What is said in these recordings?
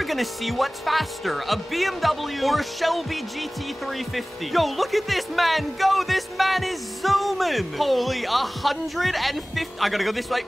We're gonna see what's faster, a BMW or a Shelby GT350. Yo, look at this man go. This man is zooming. Holy, 150. I gotta go this way.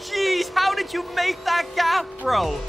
Jeez, how did you make that gap, bro?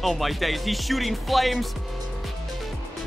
Oh my days, he's shooting flames.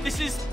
This is...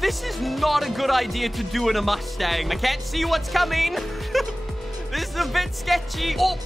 This is not a good idea to do in a Mustang. I can't see what's coming. this is a bit sketchy. Oh!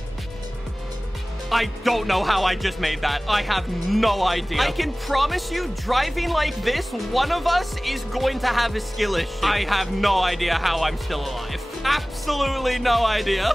I don't know how I just made that. I have no idea. I can promise you, driving like this, one of us is going to have a skill issue. I have no idea how I'm still alive. Absolutely no idea.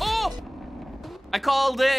Oh! I called it.